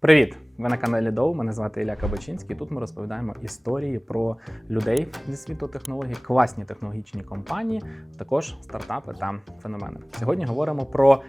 Привіт! Ви на каналі Доу. Мене звати Ілля Кабачинський. Тут ми розповідаємо історії про людей зі світу технологій, класні технологічні компанії, також стартапи та феномени. Сьогодні говоримо про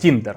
Tinder.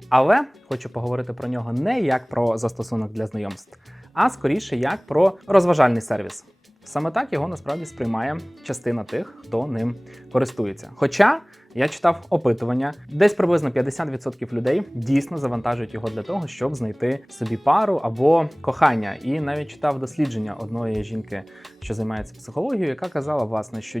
Але хочу поговорити про нього не як про застосунок для знайомств, а скоріше як про розважальний сервіс. Саме так його насправді сприймає частина тих, хто ним користується. Хоча я читав опитування, десь приблизно 50% людей дійсно завантажують його для того, щоб знайти собі пару або кохання. І навіть читав дослідження одної жінки, що займається психологією, яка казала, власне, що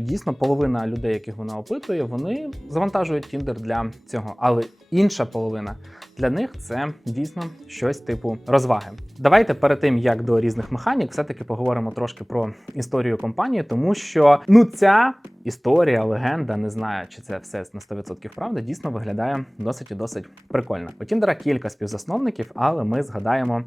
дійсно половина людей, яких вона опитує, вони завантажують Tinder для цього, але інша половина. Для них це дійсно щось типу розваги. Давайте перед тим як до різних механік, все-таки поговоримо трошки про історію компанії, тому що ну ця історія, легенда, не знаю, чи це все на 100% правда, дійсно виглядає досить і досить прикольно. У Тіндера кілька співзасновників, але ми згадаємо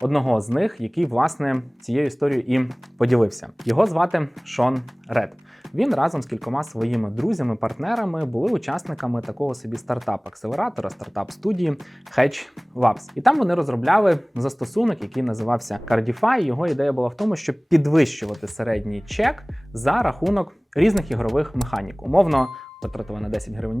одного з них, який власне цією історією і поділився. Його звати Шон Ред. Він разом з кількома своїми друзями, партнерами були учасниками такого собі стартап-акселератора, стартап-студії Hedge Labs. І там вони розробляли застосунок, який називався Cardify. Його ідея була в тому, щоб підвищувати середній чек за рахунок різних ігрових механік. Умовно, потратили на 10 гривень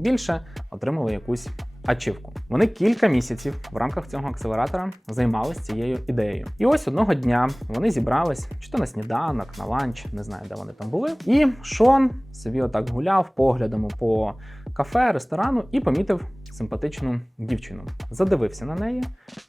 більше, отримали якусь ачівку. Вони кілька місяців в рамках цього акселератора займалися цією ідеєю. І ось одного дня вони зібрались чи то на сніданок, на ланч, не знаю, де вони там були. І Шон собі отак гуляв поглядом по кафе, ресторану і помітив симпатичну дівчину. Задивився на неї.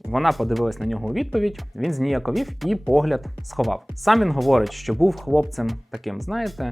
Вона подивилась на нього у відповідь. Він зніяковів і погляд сховав. Сам він говорить, що був хлопцем таким, знаєте.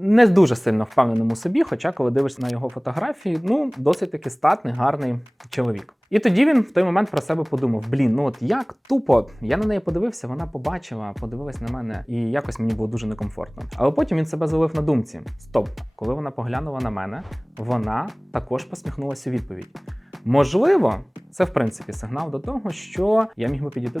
Не дуже сильно впевненим у собі, хоча, коли дивишся на його фотографії, ну досить таки статний, гарний чоловік. І тоді він в той момент про себе подумав: блін, ну от як тупо, я на неї подивився, вона побачила, подивилась на мене, і якось мені було дуже некомфортно. Але потім він себе зловив на думці: стоп, коли вона поглянула на мене, вона також посміхнулася у відповідь. Можливо, це в принципі сигнал до того, що я міг би підійти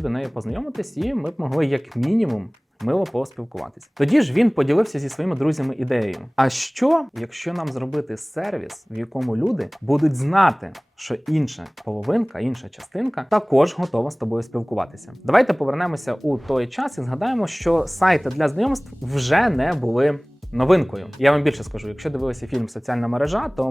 до неї познайомитись, і ми б могли як мінімум. Мило поспілкуватися. Тоді ж він поділився зі своїми друзями ідеєю. А що, якщо нам зробити сервіс, в якому люди будуть знати, що інша половинка, інша частинка також готова з тобою спілкуватися? Давайте повернемося у той час і згадаємо, що сайти для знайомств вже не були новинкою. Я вам більше скажу, якщо дивилися фільм Соціальна мережа, то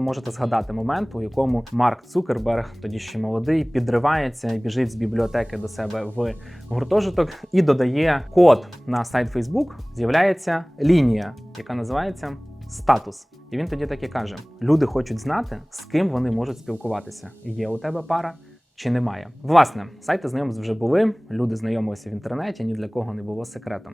можете згадати момент, у якому Марк Цукерберг, тоді ще молодий, підривається і біжить з бібліотеки до себе в гуртожиток і додає код на сайт Facebook. З'являється лінія, яка називається статус. І він тоді так і каже: люди хочуть знати, з ким вони можуть спілкуватися. Є у тебе пара. Чи немає власне сайти знайомств вже були, люди знайомилися в інтернеті, ні для кого не було секретом.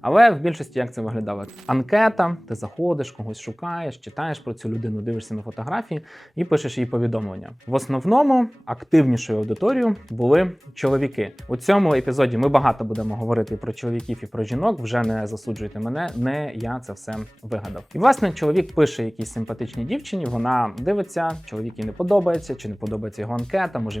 Але в більшості як це виглядало? Анкета, ти заходиш, когось шукаєш, читаєш про цю людину, дивишся на фотографії і пишеш їй повідомлення. В основному активнішою аудиторією були чоловіки. У цьому епізоді ми багато будемо говорити про чоловіків і про жінок. Вже не засуджуйте мене, не я це все вигадав. І власне чоловік пише якійсь симпатичній дівчині. Вона дивиться, чоловік їй не подобається, чи не подобається його анкета, може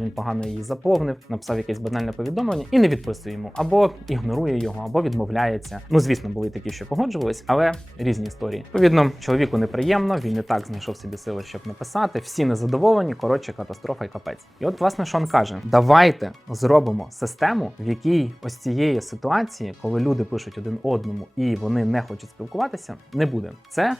він погано її заповнив, написав якесь банальне повідомлення і не відписує йому, або ігнорує його, або відмовляється. Ну, звісно, були такі, що погоджувались, але різні історії. Відповідно, чоловіку неприємно, він не так знайшов собі сили, щоб написати. Всі незадоволені, коротше, катастрофа і капець. І от, власне, Шон каже: давайте зробимо систему, в якій ось цієї ситуації, коли люди пишуть один одному і вони не хочуть спілкуватися, не буде. Це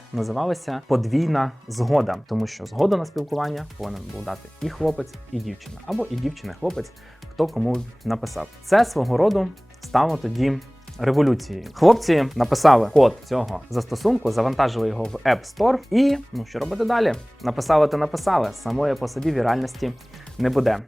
називалося подвійна згода, тому що згода на спілкування повинен був дати і хлопець, і дівчина, або і дівчина, і хлопець, хто кому написав. Це свого роду стало тоді. Революцією хлопці написали код цього застосунку, завантажили його в App Store і ну що робити далі? Написали та написали. Самої по собі віральності не буде.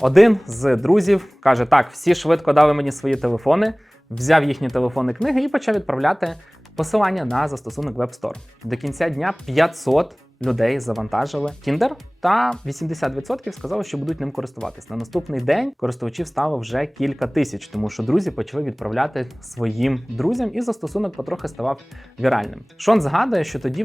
Один з друзів каже: Так, всі швидко дали мені свої телефони, взяв їхні телефони книги і почав відправляти посилання на застосунок Web Store. До кінця дня 500 людей завантажили Tinder, та 80% сказали, що будуть ним користуватись. На наступний день користувачів стало вже кілька тисяч, тому що друзі почали відправляти своїм друзям, і застосунок потрохи ставав віральним. Шон згадує, що тоді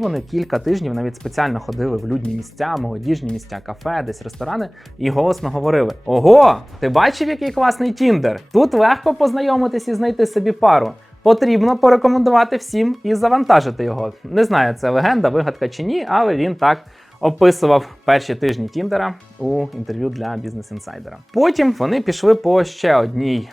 вони кілька тижнів навіть спеціально ходили в людні місця, молодіжні місця, кафе, десь ресторани, і голосно говорили: Ого, ти бачив, який класний Тіндер? Тут легко познайомитись і знайти собі пару. Потрібно порекомендувати всім і завантажити його. Не знаю, це легенда, вигадка чи ні, але він так описував перші тижні Тіндера у інтерв'ю для Бізнес інсайдера. Потім вони пішли по ще одній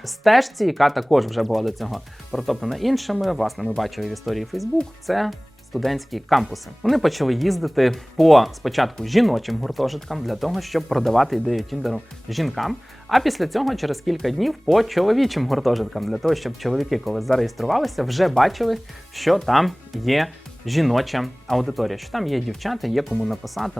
стежці, яка також вже була до цього протоплена іншими. Власне, ми бачили в історії Facebook. Це студентські кампуси. Вони почали їздити по спочатку жіночим гуртожиткам для того, щоб продавати ідею Тіндеру жінкам. А після цього, через кілька днів, по чоловічим гуртожиткам для того, щоб чоловіки, коли зареєструвалися, вже бачили, що там є жіноча аудиторія, що там є дівчата, є кому написати,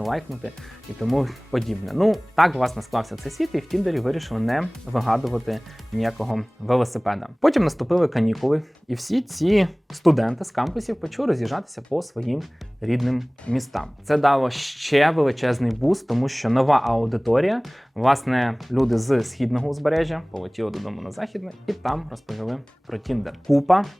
лайкнути і тому подібне. Ну так власне склався цей світ, і в Тіндері вирішили не вигадувати ніякого велосипеда. Потім наступили канікули, і всі ці студенти з кампусів почали роз'їжджатися по своїм рідним містам. Це дало ще величезний буст, тому що нова аудиторія, власне, люди з східного узбережжя полетіли додому на західне і там розповіли про Тіндер. Купа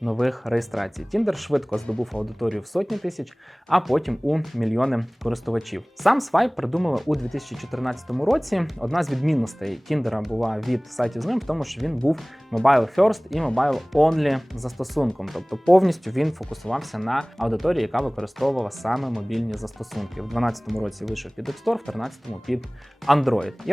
нових реєстрацій. Тіндер швидко здобув аудиторію в сотні тисяч, а потім у мільйони користувачів. Сам свайп придумали у 2014 році. Одна з відмінностей Тіндера була від сайтів з ним в тому, що він був mobile first і mobile only застосунком, тобто повністю він фокусувався на аудиторії, яка використовувала саме мобільні застосунки. В 2012 році вийшов під App Store, в 2013 під Android. І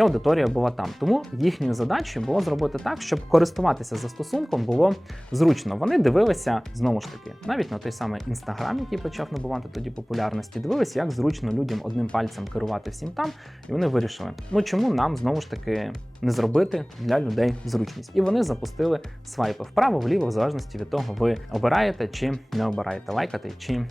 аудиторія була там. Тому їхньою задачею було зробити так, щоб користуватися застосунком було зручно. Вони дивилися знову ж таки, навіть на той самий Instagram, який почав набувати тоді популярності, дивилися, як зручно людям одним пальцем керувати всім там. І вони вирішили, ну чому нам знову ж таки не зробити для людей зручність. І вони запустили свайпи вправо-вліво, в залежності від того, ви обираєте чи не обираєте, лайкати чи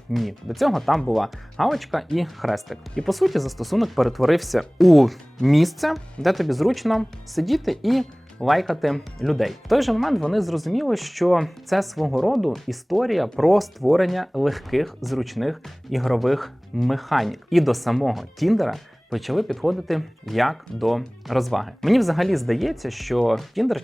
ні. До цього там була галочка і хрестик. І по суті, застосунок перетворився у місце, де тобі зручно сидіти і. Лайкати людей в той же момент вони зрозуміли, що це свого роду історія про створення легких зручних ігрових механік. І до самого Тіндера почали підходити як до розваги. Мені взагалі здається, що Тіндер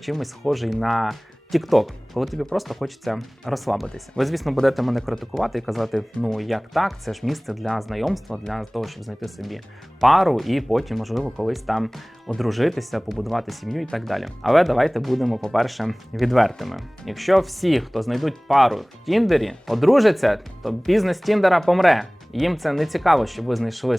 чимось схожий на TikTok, коли тобі просто хочеться розслабитися. Ви, звісно, будете мене критикувати і казати: ну як так, це ж місце для знайомства, для того, щоб знайти собі пару і потім, можливо, колись там одружитися, побудувати сім'ю і так далі. Але давайте будемо, по-перше, відвертими. Якщо всі, хто знайдуть пару в Тіндері, одружаться, то бізнес Тіндера помре. Їм це не цікаво, щоб ви знайшли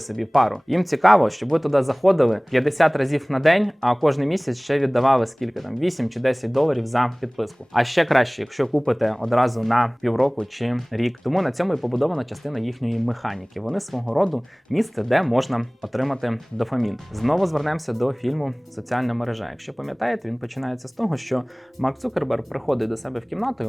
собі пару. Їм цікаво, щоб ви туди заходили 50 разів на день, а кожен місяць ще віддавали скільки там 8 чи 10 доларів за підписку. А ще краще, якщо купите одразу на півроку чи рік. Тому на цьому і побудована частина їхньої механіки. Вони свого роду місце, де можна отримати дофамін. Знову звернемося до фільму Соціальна мережа. Якщо пам'ятаєте, він починається з того, що Марк Цукерберг приходить до себе в кімнату і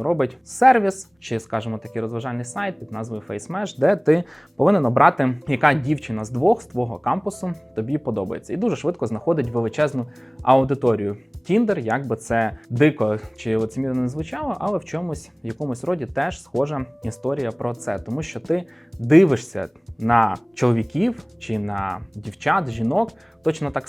робить сервіс, чи, скажімо, такий розважальний сайт під назвою FaceMesh, де ти повинен обрати, яка дівчина з двох з твого кампусу тобі подобається, і дуже швидко знаходить величезну аудиторію. Тіндер, як би це дико чи лицемірно не звучало, але в чомусь в якомусь роді теж схожа історія про це, тому що ти дивишся на чоловіків чи на дівчат, жінок. Точно так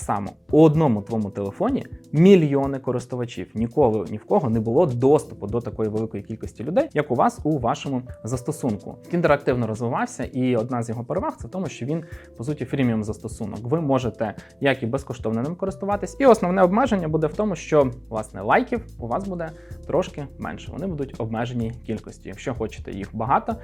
само у одному твоєму телефоні мільйони користувачів. Ніколи ні в кого не було доступу до такої великої кількості людей, як у вас у вашому застосунку. Тіндер активно розвивався, і одна з його переваг це в тому, що він по суті фріміум застосунок. Ви можете як і безкоштовно ним користуватись, і основне обмеження буде в тому, що власне лайків у вас буде трошки менше. Вони будуть обмежені кількості. Якщо хочете їх багато,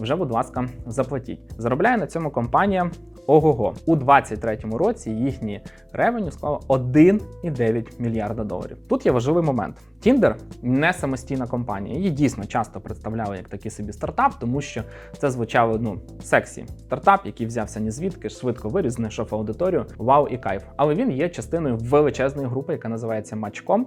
вже будь ласка, заплатіть. Заробляє на цьому компанія. Ого-го, у 23-му році їхні ревеню склало 1,9 мільярда доларів. Тут є важливий момент. Tinder не самостійна компанія. Її дійсно часто представляли як такий собі стартап, тому що це звучало ну сексі. Стартап, який взявся ні звідки, швидко виріс, знайшов аудиторію. Вау і кайф. Але він є частиною величезної групи, яка називається Match.com.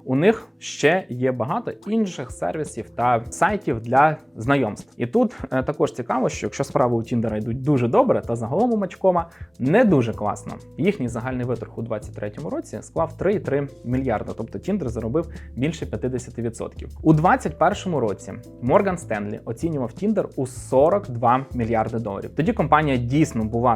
У них ще є багато інших сервісів та сайтів для знайомств. І тут е, також цікаво, що якщо справи у Тіндера йдуть дуже добре, то загалом у Match.com не дуже класно. Їхній загальний виторг у 2023 році склав 3,3 мільярда. Тобто Тіндер заробив більше 50%. У 2021 році Морган Стенлі оцінював Тіндер у 42 мільярди доларів. Тоді компанія дійсно була,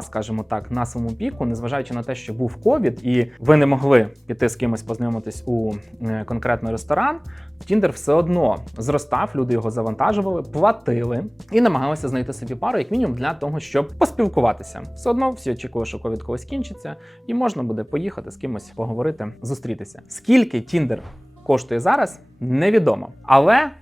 скажімо так, на своєму піку, незважаючи на те, що був ковід, і ви не могли піти з кимось познайомитись у е, конкретний ресторан. Тіндер все одно зростав, люди його завантажували, платили і намагалися знайти собі пару, як мінімум, для того, щоб поспілкуватися. Все одно всі очікували, що ковід колись кінчиться, і можна буде поїхати з кимось поговорити, зустрітися. Скільки Тіндер коштує зараз, невідомо. Але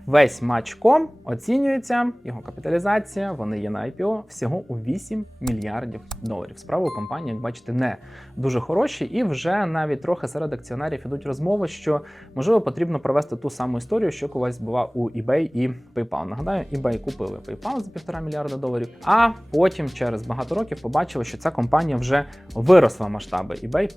весь матчком оцінюється його капіталізація. Вони є на IPO всього у 8 мільярдів доларів. Справи компанії, як бачите, не дуже хороші, і вже навіть трохи серед акціонерів ідуть розмови, що можливо потрібно провести ту саму історію, що колись була у eBay і PayPal. Нагадаю, eBay купили PayPal за півтора мільярда доларів. А потім через багато років побачили, що ця компанія вже виросла масштаби. eBay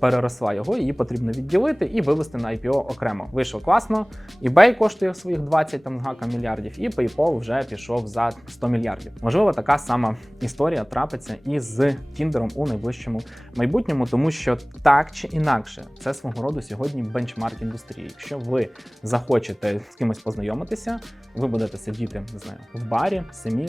переросла його, її потрібно відділити і вивести на IPO окремо. Вийшло класно. eBay коштує своїх 20 там з гаком мільярдів, і PayPal вже пішов за 100 мільярдів. Можливо, така сама історія трапиться і з Тіндером у найближчому майбутньому, тому що так чи інакше, це свого роду сьогодні бенчмарк індустрії. Якщо ви захочете з кимось познайомитися, ви будете сидіти не знаю в барі, самі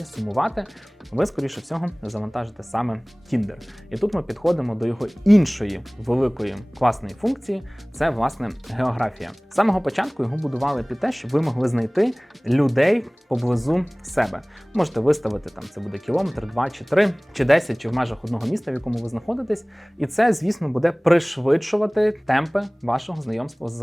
сумувати. Ви скоріше всього завантажите саме Tinder. І тут ми підходимо до його іншої великої класної функції це власне географія. З самого початку його будували під те, щоб ви могли знайти людей поблизу себе. Можете виставити там, це буде кілометр, два чи три, чи десять, чи в межах одного міста, в якому ви знаходитесь. І це, звісно, буде пришвидшувати темпи вашого знайомства з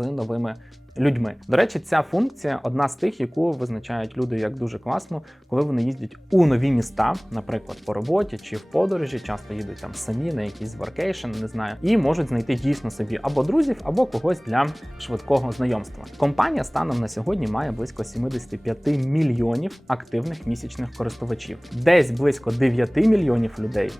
новими людьми. До речі, ця функція одна з тих, яку визначають люди як дуже класно, коли вони їздять у нові міста, наприклад, по роботі чи в подорожі, часто їдуть там самі на якийсь варкейшн, не знаю, і можуть знайти дійсно собі або друзів, або когось для швидкого знайомства. Компанія станом на сьогодні має близько 75 мільйонів активних місячних користувачів, десь близько 9 мільйонів людей.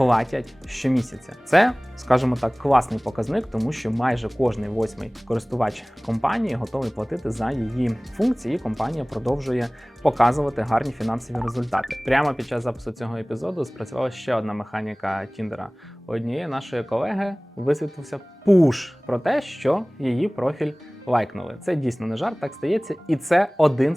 Платять щомісяця. Це, скажімо так, класний показник, тому що майже кожний восьмий користувач компанії готовий платити за її функції. Компанія продовжує показувати гарні фінансові результати. Прямо під час запису цього епізоду спрацювала ще одна механіка Тіндера. Однієї нашої колеги висвітлився пуш про те, що її профіль лайкнули. Це дійсно не жарт, так стається, і це один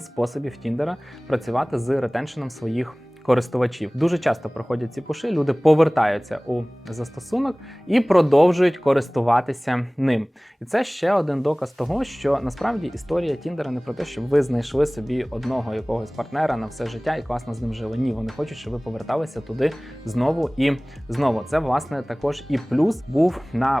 з способів Тіндера працювати з ретеншеном своїх користувачів. Дуже часто проходять ці пуши, люди повертаються у застосунок і продовжують користуватися ним. І це ще один доказ того, що насправді історія Тіндера не про те, щоб ви знайшли собі одного якогось партнера на все життя і класно з ним жили. Ні, вони хочуть, щоб ви поверталися туди знову і знову. Це власне також і плюс був на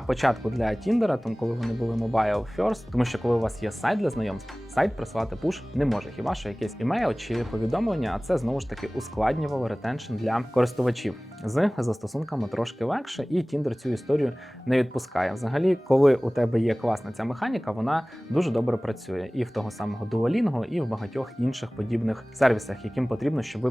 початку для Тіндера, тому коли вони були mobile first, тому що коли у вас є сайт для знайомств, сайт присилати пуш не може. Хіба що якийсь імейл чи повідомлення, а це знову ж таки ускладнювало ретеншн для користувачів з застосунками трошки легше, і Tinder цю історію не відпускає. Взагалі, коли у тебе є класна ця механіка, вона дуже добре працює і в того самого Duolingo, і в багатьох інших подібних сервісах, яким потрібно, щоб ви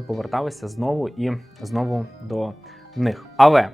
поверталися знову і знову до них. Але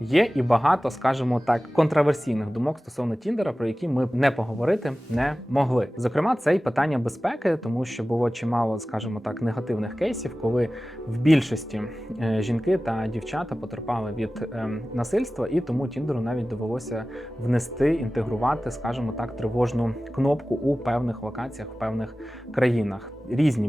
Є і багато, скажімо так, контроверсійних думок стосовно Тіндера, про які ми не поговорити не могли. Зокрема, це й питання безпеки, тому що було чимало, скажімо так, негативних кейсів, коли в більшості е, жінки та дівчата потерпали від е, насильства, і тому Тіндеру навіть довелося внести, інтегрувати, скажімо так, тривожну кнопку у певних локаціях, в певних країнах. Різні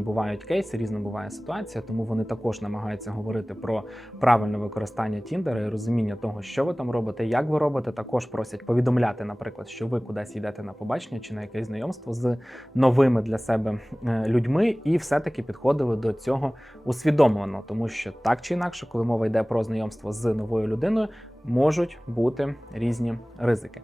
бувають кейси, різна буває ситуація, тому вони також намагаються говорити про правильне використання Тіндера і розуміння того, що ви там робите, як ви робите. Також просять повідомляти, наприклад, що ви кудись йдете на побачення чи на якесь знайомство з новими для себе е, людьми, і все-таки підходили до цього усвідомлено, тому що так чи інакше, коли мова йде про знайомство з новою людиною. Можуть бути різні ризики.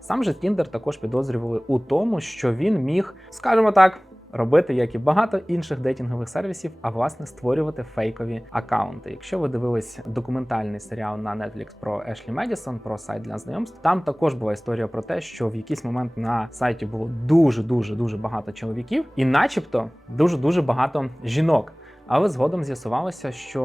Сам же Тіндер також підозрювали у тому, що він міг, скажімо так, робити, як і багато інших дейтингових сервісів, а власне створювати фейкові акаунти. Якщо ви дивились документальний серіал на Netflix про Ешлі Медісон, про сайт для знайомств, там також була історія про те, що в якийсь момент на сайті було дуже дуже дуже багато чоловіків, і, начебто, дуже дуже багато жінок. Але згодом з'ясувалося, що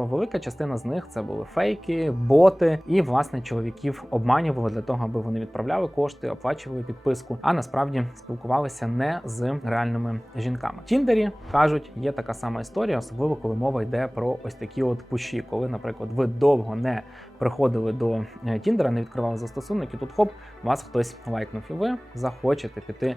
велика частина з них це були фейки, боти, і власне чоловіків обманювали для того, аби вони відправляли кошти, оплачували підписку, а насправді спілкувалися не з реальними жінками. Тіндері кажуть, є така сама історія, особливо коли мова йде про ось такі от пуші, коли, наприклад, ви довго не приходили до е, Тіндера, не відкривали застосунок, і тут хоп, вас хтось лайкнув, і ви захочете піти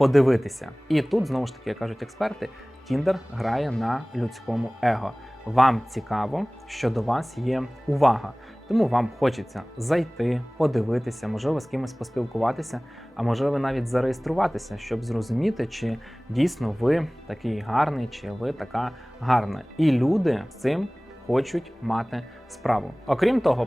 подивитися. І тут знову ж таки як кажуть експерти. Тіндер грає на людському его. Вам цікаво, що до вас є увага, тому вам хочеться зайти, подивитися, можливо, з кимось поспілкуватися, а можливо навіть зареєструватися, щоб зрозуміти, чи дійсно ви такий гарний, чи ви така гарна. І люди з цим хочуть мати справу. Окрім того,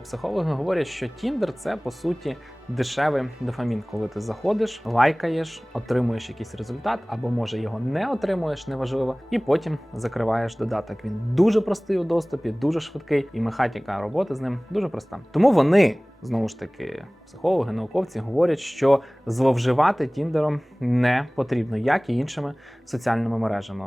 психологи говорять, що Tinder – це по суті дешевий дофамін, коли ти заходиш, лайкаєш, отримуєш якийсь результат, або може його не отримуєш, неважливо, і потім закриваєш додаток. Він дуже простий у доступі, дуже швидкий, і механіка роботи з ним дуже проста. Тому вони знову ж таки, психологи, науковці говорять, що зловживати Тіндером не потрібно, як і іншими соціальними мережами,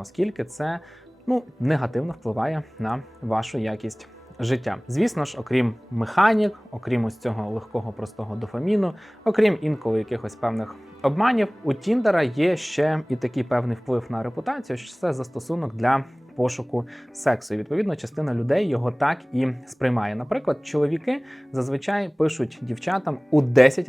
оскільки це ну негативно впливає на вашу якість життя. Звісно ж, окрім механік, окрім ось цього легкого простого дофаміну, окрім інколи якихось певних обманів, у Тіндера є ще і такий певний вплив на репутацію, що це застосунок для. Пошуку сексу, і відповідно частина людей його так і сприймає. Наприклад, чоловіки зазвичай пишуть дівчатам у 10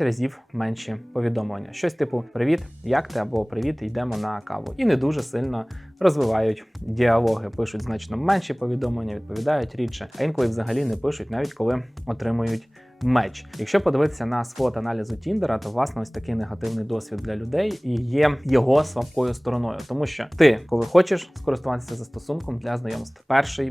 разів менші повідомлення. Щось типу Привіт, як ти або Привіт, йдемо на каву. І не дуже сильно розвивають діалоги, пишуть значно менші повідомлення, відповідають рідше, а інколи взагалі не пишуть, навіть коли отримують меч. Якщо подивитися на свод аналізу Тіндера, то власне ось такий негативний досвід для людей і є його слабкою стороною, тому що ти, коли хочеш скористуватися застосунком для знайомств, перший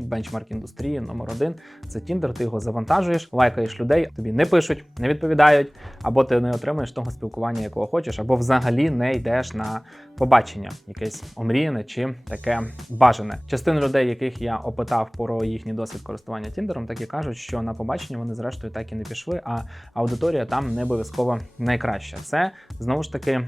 бенчмарк індустрії номер один це Тіндер. Ти його завантажуєш, лайкаєш людей, тобі не пишуть, не відповідають, або ти не отримуєш того спілкування, якого хочеш, або взагалі не йдеш на побачення, якесь омріяне чи таке бажане. Частина людей, яких я опитав про їхній досвід користування Тіндером, так і кажуть, що на побачення вони зрештою так і не пішли, а аудиторія там не обов'язково найкраща. Це знову ж таки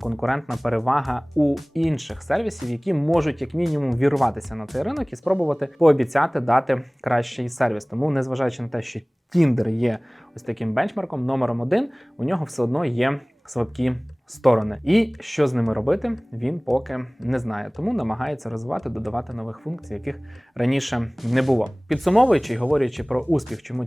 конкурентна перевага у інших сервісів, які можуть як мінімум вірватися на цей ринок і спробувати пообіцяти дати кращий сервіс. Тому, незважаючи на те, що Tinder є ось таким бенчмарком, номером один, у нього все одно є слабкі сторони. І що з ними робити, він поки не знає. Тому намагається розвивати, додавати нових функцій, яких раніше не було. Підсумовуючи і говорячи про успіх, чому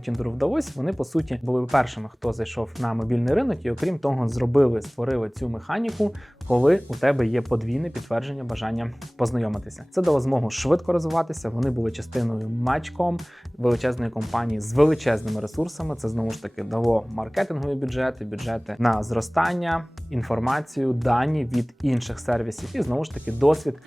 Тіндеру вдалося, вони по суті були першими, хто зайшов на мобільний ринок, і окрім того, зробили, створили цю механіку, коли у тебе є подвійне підтвердження бажання познайомитися. Це дало змогу швидко розвиватися. Вони були частиною Match.com, величезної компанії з величезними ресурсами. Це знову ж таки дало маркетингові бюджети, бюджети на зростання, інформацію, дані від інших сервісів, і знову ж таки досвід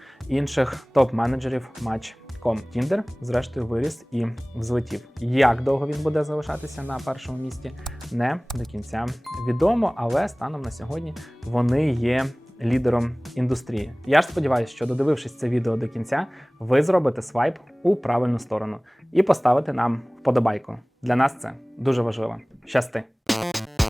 інших топ-менеджерів Match.com. Tinder, зрештою, виріс і взлетів. Як довго він буде залишатися на першому місці, не до кінця відомо, але станом на сьогодні вони є лідером індустрії. Я ж сподіваюся, що додивившись це відео до кінця, ви зробите свайп у правильну сторону і поставите нам вподобайку. Для нас це дуже важливо. Щасти!